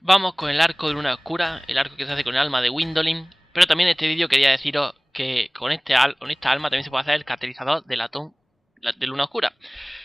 Vamos con el arco de luna oscura, el arco que se hace con el alma de Windolin. Pero también en este vídeo quería deciros que con, este con esta alma también se puede hacer el catalizador de latón de luna oscura.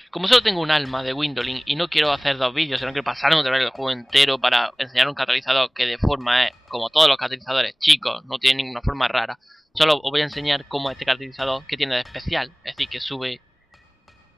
Como solo tengo un alma de Windolin y no quiero hacer dos vídeos, sino que pasarme otra vez el juego entero para enseñar un catalizador que de forma es, como todos los catalizadores chicos, no tiene ninguna forma rara. Solo os voy a enseñar cómo este catalizador que tiene de especial, es decir, que sube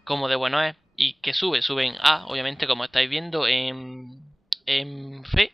como de bueno es y que sube, sube en A, obviamente como estáis viendo en en fe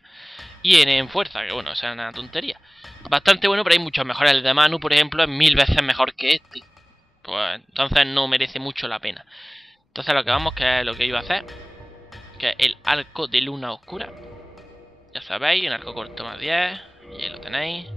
y en, fuerza, que bueno, o sea, una tontería. Bastante bueno, pero hay muchos mejores. El de Manu, por ejemplo, es mil veces mejor que este. Pues entonces no merece mucho la pena. Entonces lo que vamos, que es lo que iba a hacer, que el arco de luna oscura. Ya sabéis, un arco corto más 10, y ahí lo tenéis.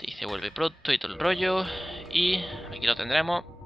Y se vuelve pronto y todo el rollo. Y aquí lo tendremos.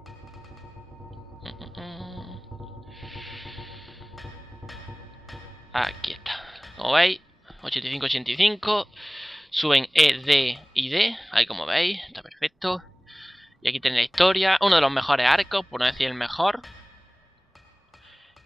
Aquí está. Como veis, 85-85. Suben E, D y D. Ahí como veis, está perfecto. Y aquí tenéis la historia. Uno de los mejores arcos, por no decir el mejor.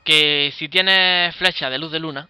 Que si tiene flecha de luz de luna,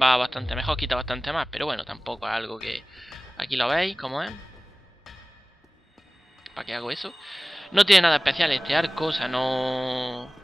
va bastante mejor, quita bastante más. Pero bueno, tampoco es algo que... Aquí lo veis, como es. ¿Para qué hago eso? No tiene nada especial este arco, o sea, no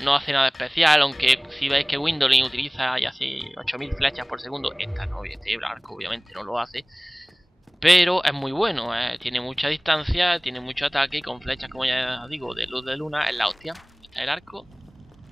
no hace nada especial, aunque si veis que Windowling utiliza ya así 8000 flechas por segundo, esta no, este arco obviamente no lo hace. Pero es muy bueno, eh, tiene mucha distancia, tiene mucho ataque y con flechas, como ya digo, de luz de luna, es la hostia. Está el arco,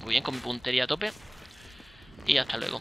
muy bien, con mi puntería a tope. Y hasta luego.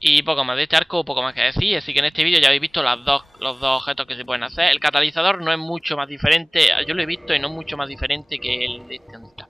Y poco más de este arco, poco más que decir, así que en este vídeo ya habéis visto las dos, los dos objetos que se pueden hacer. El catalizador no es mucho más diferente, yo lo he visto y no es mucho más diferente que el de este donde está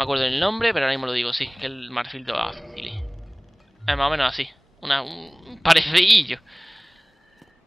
me acuerdo del nombre, pero ahora mismo lo digo, sí, que el marfil de fácil. Es más o menos así, una, un parecidillo.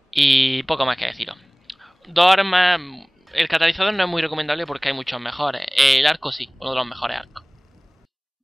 Y poco más que deciros. Dos armas... El catalizador no es muy recomendable porque hay muchos mejores. El arco sí, uno de los mejores arcos.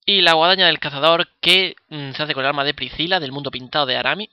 Y la guadaña del cazador que mm, se hace con el arma de Priscila del mundo pintado de Arami.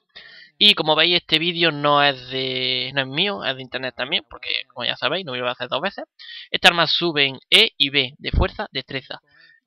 Y como veis este vídeo no es de no es mío, es de internet también, porque como ya sabéis, no me lo voy a hacer dos veces. Esta arma sube en E y B de fuerza, destreza.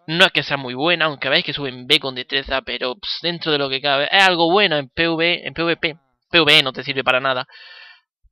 No es que sea muy buena, aunque veis que sube en B con destreza, pero dentro de lo que cabe es algo bueno en PV, en PvP. PvE no te sirve para nada.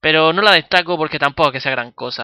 Pero no la destaco porque tampoco es que sea gran cosa.